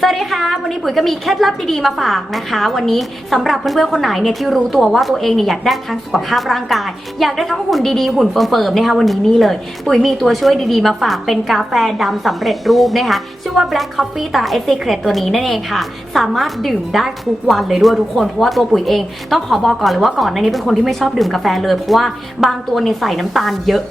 สวัสดีค่ะ วันนี้ปุ๋ยก็มีเคล็ดลับดีๆมาฝากนะคะ วันนี้สำหรับเพื่อนๆคนไหนเนี่ยที่รู้ตัวว่าตัวเองเนี่ยอยากได้ทั้งสุขภาพร่างกาย อยากได้ทั้งหุ่นดีๆหุ่นเฟิร์มๆนะคะวันนี้นี่เลย ปุ๋ยมีตัวช่วยดีๆมาฝากเป็นกาแฟดำสำเร็จรูปนะคะชื่อว่า Black Coffee ตรา S Secret ตัวนี้นั่นเองค่ะ สามารถดื่มได้ทุกวันเลยด้วยทุกคนเพราะว่าตัวปุ๋ยเองต้องขอบอกก่อนเลยว่าก่อนหน้านี้เป็นคนที่ไม่ชอบดื่มกาแฟเลยเพราะว่าบางตัวเนี่ยใส่น้ำตาลเยอะ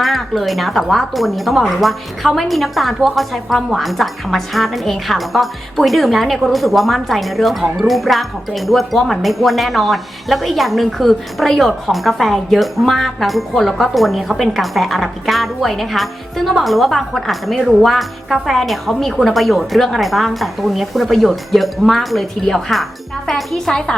มากเลยนะ แต่ว่าตัวนี้ต้องบอกเลยว่าเขาไม่มีน้ำตาลเพราะว่าเขาใช้ความหวานจากธรรมชาตินั่นเองค่ะ แล้วก็ปุ๋ยดื่มแล้วเนี่ยก็รู้สึกว่ามั่นใจในเรื่องของรูปร่างของตัวเองด้วยเพราะว่ามันไม่อ้วนแน่นอน แล้วก็อีกอย่างหนึ่งคือประโยชน์ของกาแฟเยอะมากนะทุกคนแล้วก็ตัวนี้เขาเป็นกาแฟอาราบิก้าด้วยนะคะ ซึ่งต้องบอกเลยว่าบางคนอาจจะไม่รู้ว่ากาแฟเนี่ยเขามีคุณประโยชน์เรื่องอะไรบ้าง แต่ตัวนี้คุณประโยชน์เยอะมากเลยทีเดียวค่ะ กาแฟที่ใช้สา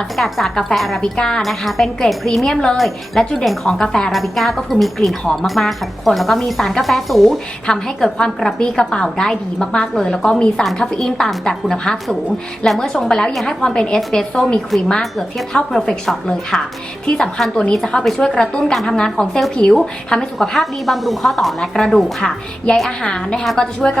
รสกัดจากกาแฟอาราบิก้านะคะ เป็นเกรดพรีเมียมเลย และจุดเด่นของกาแฟอาราบิก้าก็คือมีกลิ่นหอมมากๆค่ะทุกคนแล้วก็มีสารกาแฟสูงทำให้เกิดความกระปี้กระเป๋าได้ดีมากๆเลย แล้วก็มีสารคาเฟอีนต่ำแต่คุณภาพสูง และเมื่อชงไปแล้วยังให้ความเป็นเอสเปรสโซ่มีครีมมากเกือบเทียบเท่า perfect shot เลยค่ะ ที่สำคัญตัวนี้จะเข้าไปช่วยกระตุ้นการทำงานของเซลล์ผิวทำให้สุขภาพดีบำรุงข้อต่อและกระดูกค่ะใยอาหารนะคะก็จะช่วยก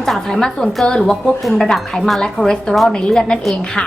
ำจัดไขมันส่วนเกินหรือว่าควบคุมระดับไขมันและคอเลสเตอรอลในเลือดนั่นเองค่ะ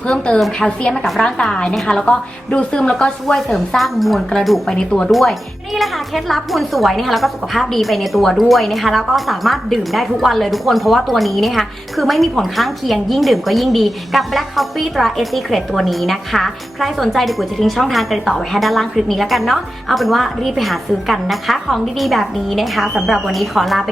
เพิ่มเติมแคลเซียมให้กับร่างกายนะคะ แล้วก็ดูดซึมแล้วก็ช่วยเสริมสร้างมวลกระดูกไปในตัวด้วย นี่แหละค่ะเคล็ดลับหุ่นสวยนะคะแล้วก็สุขภาพดีไปในตัวด้วยนะคะ แล้วก็สามารถดื่มได้ทุกวันเลยทุกคนเพราะว่าตัวนี้นะคะคือไม่มีผลข้างเคียงยิ่งดื่มก็ยิ่งดีกับ Black Coffee ตรา S Secret ตัวนี้นะคะ ใครสนใจเดี๋ยวกูจะทิ้งช่องทางการติดต่อไว้ให้ด้านล่างคลิปนี้แล้วกันเนาะเอาเป็นว่ารีบไปหาซื้อกันนะคะ ของดีๆแบบนี้นะคะสำหรับวันนี้ขอลาไป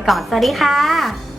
ก่อนสวัสดีค่ะ